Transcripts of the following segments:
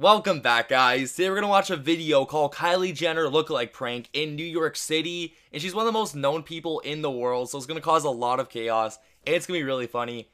Welcome back, guys. Today we're gonna watch a video called Kylie Jenner Lookalike Prank in New York City, and she's one of the most known people in the world, so it's gonna cause a lot of chaos, and it's gonna be really funny.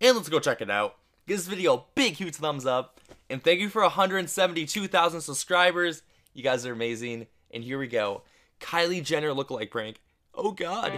And let's go check it out. Give this video a big, huge thumbs up, and thank you for 172,000 subscribers. You guys are amazing. And here we go. Kylie Jenner Lookalike Prank. Oh God.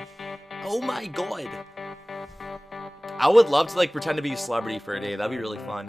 Oh my God. I would love to like pretend to be a celebrity for a day. That'd be really fun.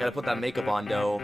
Gotta put that makeup on, though.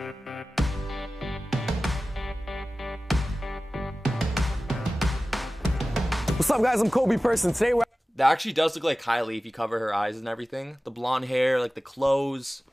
What's up, guys? I'm Coby Persin. Today we're That actually does look like Kylie if you cover her eyes and everything. The blonde hair, like the clothes,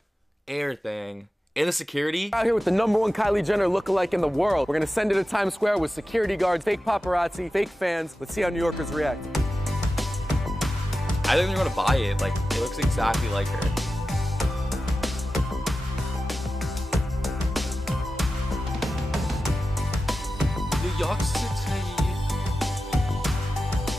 air thing. And the security. out here with the number one Kylie Jenner lookalike in the world. We're gonna send it to Times Square with security guards, fake paparazzi, fake fans. Let's see how New Yorkers react. I think they're gonna buy it. Like, it looks exactly like her.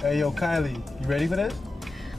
Hey, yo, Kylie, you ready for this?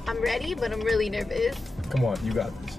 I'm ready, but I'm really nervous. Come on, you got this.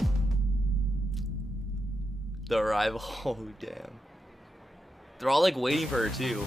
The arrival. Oh, damn. They're all like waiting for her, too.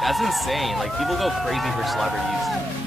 That's insane. Like, people go crazy for celebrities.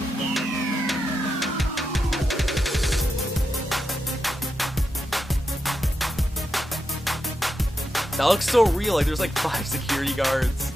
That looks so real. Like, there's like five security guards.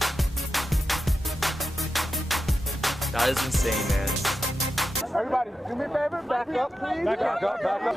That is insane, man. Everybody, do me a favor, back up, please. Back up, back up.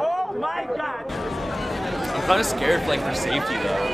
Oh my god! I'm kind of scared for like their safety though.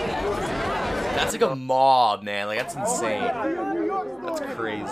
That's like a mob, man. Like that's insane. That's crazy.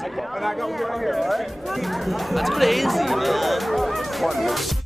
That's crazy, man.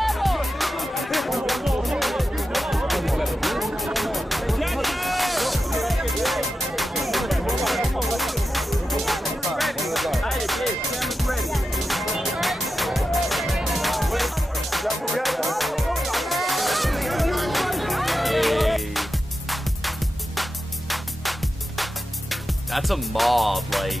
That's a mob. Like,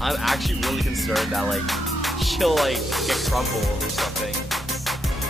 I'm actually really concerned that like she'll like get crumbled or something.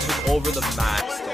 Took over the Mac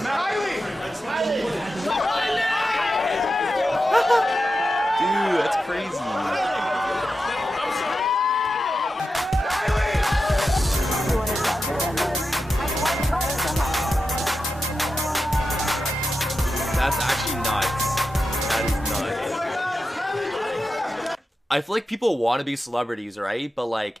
I feel like people want to be celebrities, right? But like,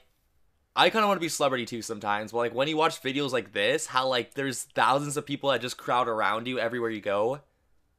I kind of want to be celebrity too sometimes. But like, when you watch videos like this, how like there's thousands of people that just crowd around you everywhere you go.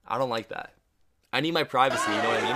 I don't like that. I need my privacy. You know what I mean?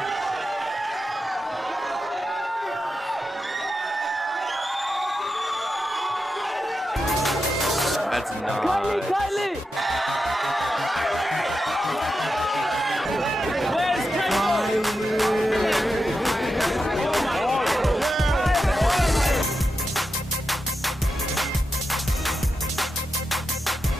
That's not. Kylie!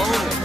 Leave her alone.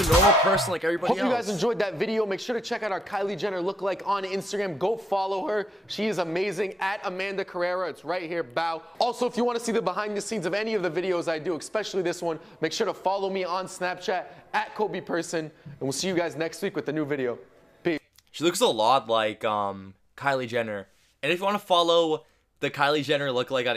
She's a normal person like everybody Hope you guys enjoyed that video. Make sure to check out our Kylie Jenner lookalike on Instagram. Go follow her. She is amazing at Amanda Carrera. It's right here, bow. Also, if you want to see the behind the scenes of any of the videos I do, especially this one, make sure to follow me on Snapchat at Coby Persin. And we'll see you guys next week with a new video. Peace. She looks a lot like um Kylie Jenner. And if you want to follow the Kylie Jenner lookalike on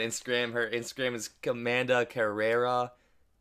Instagram, her Instagram is Amanda Carrera.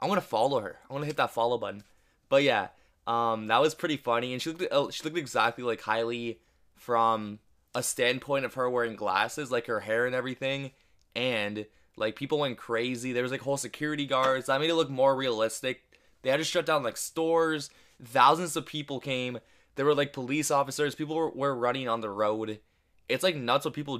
I want to follow her. I want to hit that follow button. But yeah, um, that was pretty funny, and she looked oh, she looked exactly like Kylie from a standpoint of her wearing glasses, like her hair and everything, and like people went crazy. There was like whole security guards. That made it look more realistic. They had to shut down like stores. Thousands of people came. There were like police officers. People were, were running on the road. It's like nuts what people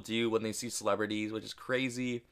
do when they see celebrities, which is crazy.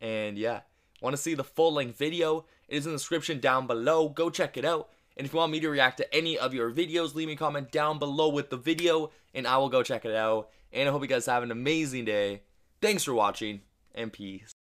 And yeah, want to see the full length video? It is in the description down below. Go check it out. And if you want me to react to any of your videos, leave me a comment down below with the video, and I will go check it out. And I hope you guys have an amazing day. Thanks for watching, and peace.